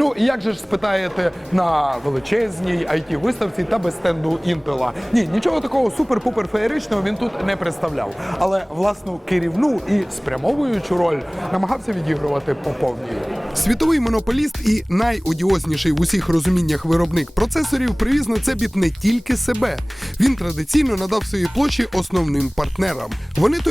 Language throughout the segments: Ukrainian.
Ну і як же ж спитаєте на величезній it виставці та без стенду Інтела? Ні, нічого такого супер-пупер феєричного він тут не представляв. Але власну керівну і спрямовуючу роль намагався відігрувати по повній. Світовий монополіст і найодіозніший в усіх розуміннях виробник процесорів привіз на це біт не тільки себе. Він традиційно надав свої площі основним партнерам. Вони то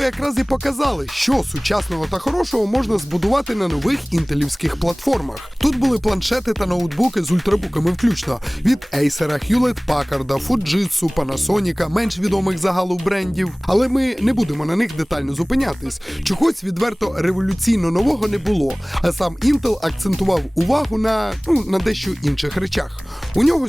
якраз і показали, що сучасного та хорошого можна збудувати на нових інтелівських платформах. Тут були планшети та ноутбуки з ультрабуками включно від Acer, Hewlett Packard, Fujitsu, Panasonic, менш відомих загалу брендів. Але ми не будемо на них детально зупинятись. Чогось відверто революційно нового не було. А сам Intel акцентував увагу на, ну, на дещо інших речах. У нього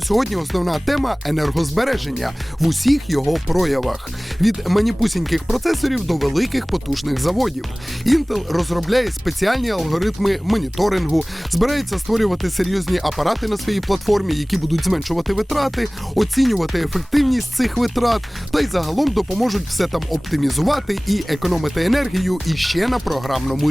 сьогодні основна тема енергозбереження в усіх його проявах. Від маніпусіньких процесорів до великих потужних заводів. Intel розробляє спеціальні алгоритми моніторингу, збирається створювати серйозні апарати на своїй платформі, які будуть зменшувати витрати, оцінювати ефективність цих витрат, та й загалом допоможуть все там оптимізувати і економити енергію і ще на програмному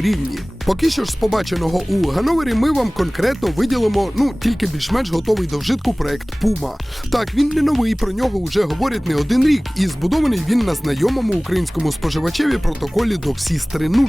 рівні. Поки що ж з побаченого у Гановері ми вам конкретно виділимо ну тільки більш-менш готовий до вжитку проект Puma. Так, він не новий, про нього вже говорять не один рік, і збудований він на знайомому українському споживачеві протоколі DOCSIS 3.0,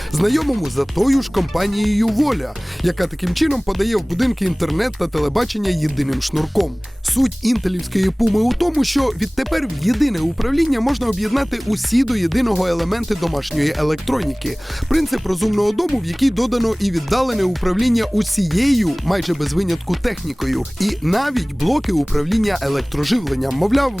знайомому за тою ж компанією Воля, яка таким чином подає в будинки інтернет та телебачення єдиним шнурком. Суть інтелівської пуми у тому, що відтепер в єдине управління можна об'єднати усі до єдиного елементи домашньої електроніки. Принцип розумного дому, в який додано і віддалене управління усією, майже без винятку технікою, і навіть блоки управління електроживленням. Мовляв,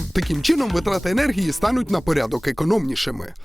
таким чином витрати енергії стануть на порядок економнішими.